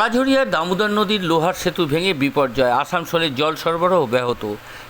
কালাঝরিয়ার দামোদর নদীর লোহার সেতু ভেঙে বিপর্যয় আসানসোলের জল সরবরাহ ব্যাহত।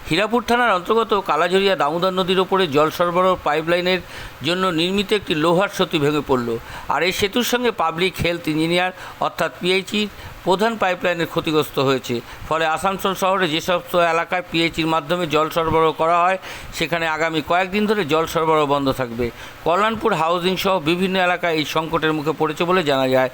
হীরাপুর থানার অন্তর্গত কালাঝরিয়া দামোদর নদীর ওপরে জল সরবরাহ পাইপলাইনের জন্য নির্মিত একটি লোহার সেতু ভেঙে পড়ল। আর এই সেতুর সঙ্গে পাবলিক হেলথ ইঞ্জিনিয়ার অর্থাৎ পিএইচির প্রধান পাইপলাইনের ক্ষতিগ্রস্ত হয়েছে। ফলে আসানসোল শহরে যে সমস্ত এলাকায় পিএইচির মাধ্যমে জল সরবরাহ করা হয়, সেখানে আগামী কয়েকদিন ধরে জল সরবরাহ বন্ধ থাকবে। কল্যাণপুর হাউজিং সহ বিভিন্ন এলাকায় এই সংকটের মুখে পড়েছে বলে জানা যায়।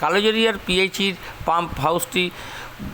কালোজরিয়ার পিএইচির পাম্প হাউসটি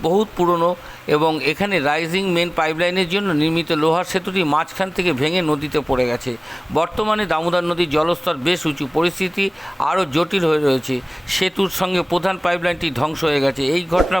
বহুত পুরনো এবং এখানে রাইজিং মেন পাইপলাইনের জন্য নির্মিত লোহার সেতুটি মাঝখান থেকে ভেঙে নদীতে পড়ে গেছে। বর্তমানে দামোদর নদীর জলস্তর বেশ উঁচু। পরিস্থিতি আরও জটিল হয়ে রয়েছে। সেতুর সঙ্গে প্রধান পাইপলাইনটি ধ্বংস হয়ে গেছে। এই ঘটনা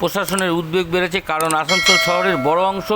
প্রশাসনের উদ্বেগ বেড়েছে কারণ আসানসোল শহরের বড় অংশ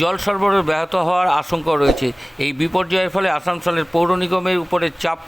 জল সরবরাহ ব্যাহত হওয়ার আশঙ্কা রয়েছে। এই বিপর্যয়ের ফলে আসানসোলের পৌর নিগমের উপরে চাপ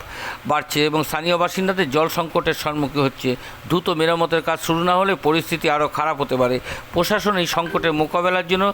বাড়ছে এবং স্থানীয় বাসিন্দাদের জল সংকটের সম্মুখীন হচ্ছে। দ্রুত মেরামতের কাজ শুরু না হলে পরিস্থিতি আরও খারাপ হতে পারে। প্রশাসন এই সংকটের মোকাবেলার জন্য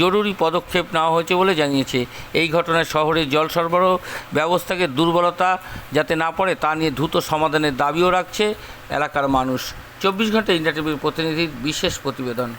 জরুরি পদক্ষেপ নেওয়া হয়েছে বলে জানিয়েছে। এই ঘটনায় শহরের জল সরবরাহ ব্যবস্থাকে দুর্বলতা যাতে না পড়ে তা নিয়ে দ্রুত সমাধানের দাবিও রাখছে। এলাকার মানুষ। চব্বিশ ঘণ্টা ইন্ডিয়া টিভির প্রতিনিধির বিশেষ প্রতিবেদন।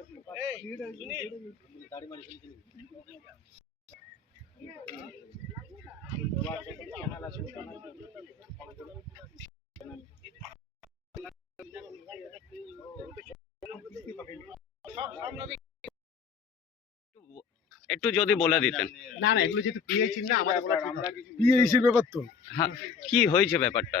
একটু যদি বলে দিতেন। না না এগুলো যেহেতু পিএইচ না আমাদের বলা ঠিক হবে। পিএইচির ব্যাপার তো। হ্যাঁ কি হয়েছে ব্যাপারটা?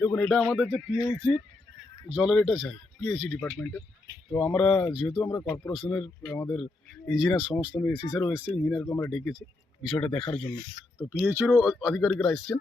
দেখুন এটা আমাদের যে পিএইচি জলের এটা চাই পিএইচি ডিপার্টমেন্টের তো আমরা যেহেতু আমরা কর্পোরেশনের আমাদের ইঞ্জিনিয়ার সমস্ত আমি এসি স্যারও এসছে ইঞ্জিনিয়ারকে আমরা ডেকেছি বিষয়টা দেখার জন্য। তো পিএইচিরও আধিকারিকরা এসছেন।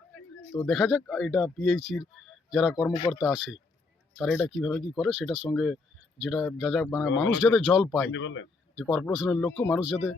তো দেখা যাক এটা পিএইচির যারা কর্মকর্তা আছে তারা এটা কীভাবে কী করে সেটার সঙ্গে যেটা যা যা মানে মানুষ যাতে জল পায়। যে কর্পোরেশনের লক্ষ্য মানুষ যাতে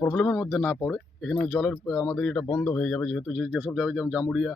প্রবলেমের মধ্যে না পড়ে এখানে জলের আমাদের এটা বন্ধ হয়ে যাবে যেহেতু যে যেসব যাবে যেমন জামুরিয়া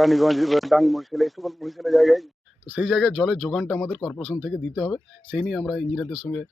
রানীগঞ্জ ডাং মহিশালা এই সকল মহিশালা জায়গায়। তো সেই জায়গায় জলের যোগানটা আমাদের কর্পোরেশন থেকে দিতে হবে। সেই নিয়ে আমরা ইঞ্জিনিয়ারদের সঙ্গে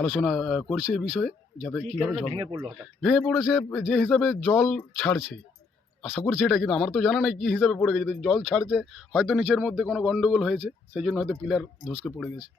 আলোচনা করছি এই বিষয়ে যাতে কীভাবে জল ভেঙে পড়ল ভেঙে পড়েছে যে হিসাবে জল ছাড়ছে। আশা করছি এটা কিন্তু আমার তো জানা নাই কী হিসাবে পড়ে গেছে। জল ছাড়ছে হয়তো নিচের মধ্যে কোনো গণ্ডগোল হয়েছে সেই জন্য হয়তো পিলার ধসকে পড়ে গেছে।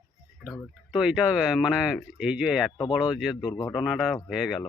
তো এটা মানে এই যে এত বড় যে দুর্ঘটনাটা হয়ে গেল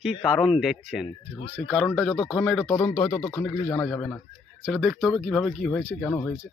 কি কারণ দেখছেন? সেই কারণটা যতক্ষণ না এটা তদন্ত হয় ততক্ষণে কিছু জানা যাবে না। সেটা দেখতে হবে কীভাবে কি হয়েছে কেন হয়েছে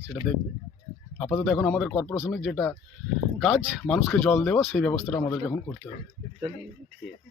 সেটা দেখবে। আপাতত এখন আমাদের কর্পোরেশনের যেটা কাজ মানুষকে জল দেওয়া সেই ব্যবস্থাটা আমাদেরকে এখন করতে হবে। ঠিক আছে।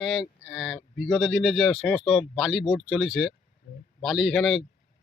আহ, বিগত দিনে যে সমস্ত বালি বোর্ড চলেছে বালি এখানে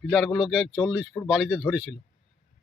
পিলারগুলোকে চল্লিশ ফুট বালিতে ধরেছিল।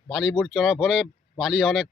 বালি বোর্ড চলার পরে বালি অনেক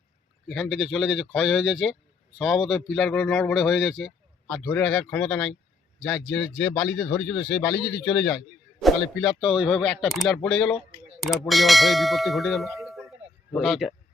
এখান থেকে চলে গেছে ক্ষয় হয়ে গেছে। স্বভাবত পিলারগুলো নড়বড়ে হয়ে গেছে আর ধরে রাখার ক্ষমতা নাই। যা যে যে বালিতে ধরেছিল সেই বালি যদি চলে যায় তাহলে পিলার তো ওইভাবে একটা পিলার পড়ে গেল। পিলার পড়ে যাওয়ার ফলে বিপত্তি ঘটে গেল।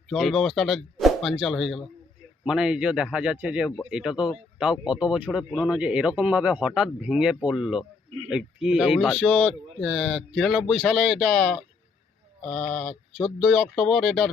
জল ব্যবস্থাটা পাঞ্চাল হয়ে গেল। মানে এই যে দেখা যাচ্ছে যে এটা তো তাও কত বছরের পুরনো যে এরকমভাবে হঠাৎ ভেঙে পড়ল। কি উনিশশো তিরানব্বই সালে এটা চোদ্দোই অক্টোবর এটার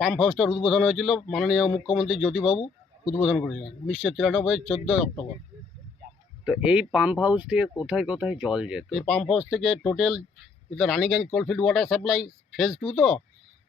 পাম্প হাউসটার উদ্বোধন হয়েছিল মাননীয় মুখ্যমন্ত্রী জ্যোতিবাবু উদ্বোধন করেছিলেন। উনিশশো তিরানব্বই চোদ্দোই অক্টোবর। তো এই পাম্প হাউস থেকে কোথায় কোথায় জল যেত? এই পাম্প হাউস থেকে টোটাল এটা Raniganj coalfield water supply phase two তো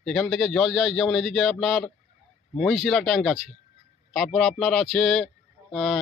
এখান থেকে জল যায়। যেমন এদিকে আপনার মহিশিলা ট্যাঙ্ক আছে তারপর আপনার আছে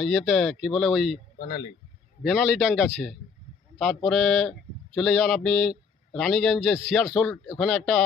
ইয়েতে কি বলে ওই বেনালি। বেনালি ট্যাঙ্ক আছে তারপরে চলে যান আপনি রানীগঞ্জে সিয়ারসোল ওখানে একটা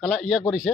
কালা ইয়ে করেছে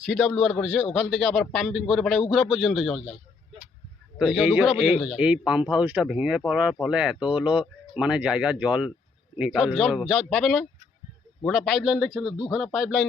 সিডাব্লিউআর করেছে ওখান থেকে আবার পাম্পিং করে পাঠায় উখরা পর্যন্ত জল যায়। তো এই যে এই- এই পাম্প হাউসটা ভেঙে পড়ার ফলে এত হলো মানে জায়গার জল নিকাল জল যা পাবে না। গোটা পাইপ লাইন দেখছেন তো দুখানা পাইপ লাইন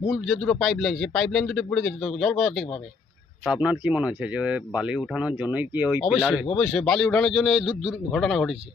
মূল যে দুটো পাইপ লাইন সেই পাইপ লাইন দুটো পড়ে গেছে তো জল কোথা থেকে পাবে? তো আপনার কি মনে হচ্ছে যে বালি উঠানোর জন্যই কি ওই পিলার অবশ্যই অবশ্যই বালি উঠানোর জন্য এই দূর ঘটনা ঘটেছে।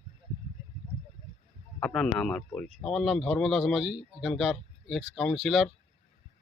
আপনার নাম আর পরিচয়। আমার নাম ধর্মদাস মাঝি এখানকার এক্স কাউন্সিলর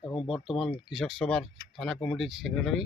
এবং বর্তমান কৃষক সভার থানা কমিটির সেক্রেটারি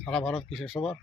সারা ভারত কৃষক সভার।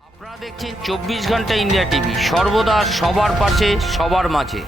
আপনারা দেখছেন চব্বিশ ঘণ্টা ইন্ডিয়া টিভি সর্বদা সবার পাশে সবার মাঝে।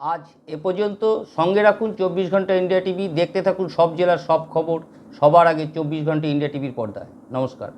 আজ এ পর্যন্ত সঙ্গে রাখুন চব্বিশ ঘণ্টা ইন্ডিয়া টিভি দেখতে থাকুন সব জেলার সব খবর সবার আগে চব্বিশ ঘণ্টা ইন্ডিয়া টিভির পর্দায়। নমস্কার।